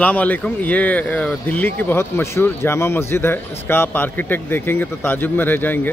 अल्लाम ये दिल्ली की बहुत मशहूर जामा मस्जिद है। इसका आप आर्किटेक्ट देखेंगे तो ताजुब में रह जाएँगे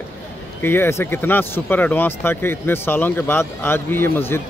कि ये ऐसे कितना सुपर एडवांस था कि इतने सालों के बाद आज भी ये मस्जिद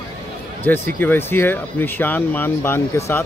जैसी कि वैसी है, अपनी शान मान बान के साथ।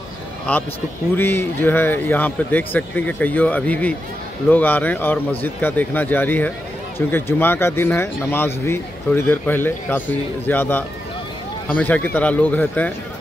आप इसको पूरी जो है यहाँ पे देख सकते हैं कि कईयों अभी भी लोग आ रहे हैं और मस्जिद का देखना जारी है। क्योंकि जुमा का दिन है, नमाज़ भी थोड़ी देर पहले, काफ़ी ज़्यादा हमेशा की तरह लोग रहते हैं।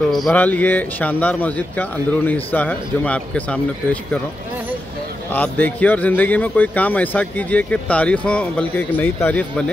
तो बहरहाल ये शानदार मस्जिद का अंदरूनी हिस्सा है, जो मैं आपके सामने पेश कर रहा हूँ। आप देखिए और ज़िंदगी में कोई काम ऐसा कीजिए कि तारीख़ों, बल्कि एक नई तारीख बने,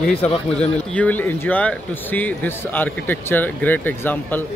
यही सबक मुझे मिल you will enjoy to see this architecture great example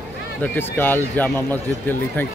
that is call Jama Masjid Delhi thank